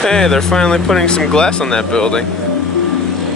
Hey, they're finally putting some glass on that building.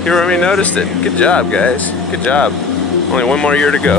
You already noticed it. Good job, guys. Good job. Only one more year to go.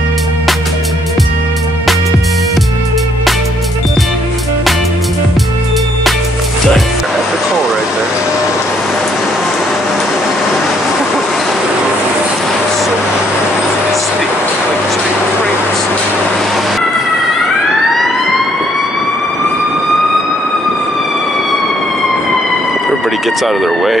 Everybody gets out of their way.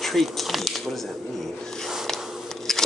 Trade keys. What does that mean?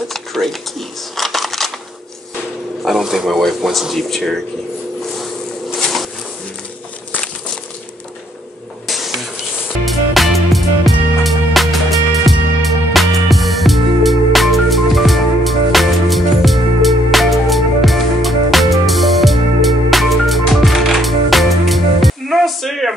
Let's trade keys. I don't think my wife wants a Jeep Cherokee.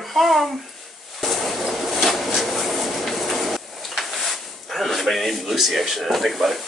Home. I don't know anybody named Lucy actually. I think about it.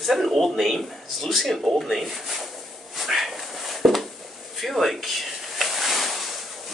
Is that an old name? Is Lucy an old name? I feel like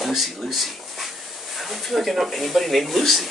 Lucy, Lucy. I don't feel like I know anybody named Lucy.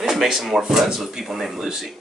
I need to make some more friends with people named Lucy.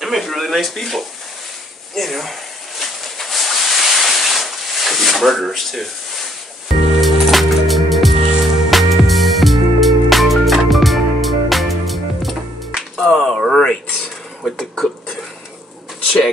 They might be really nice people. You know. Could be murderers too.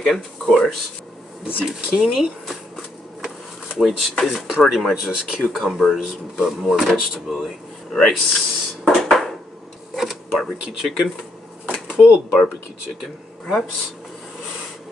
Of course. Zucchini, which is pretty much just cucumbers, but more vegetable Rice. Barbecue chicken. Pulled barbecue chicken, perhaps.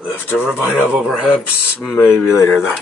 Leftover pineapple, perhaps. Maybe later, though.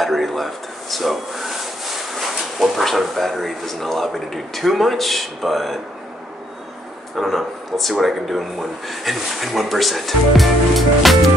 Battery left, so 1% of battery doesn't allow me to do too much, but I don't know. Let's see what I can do in one in, in 1%.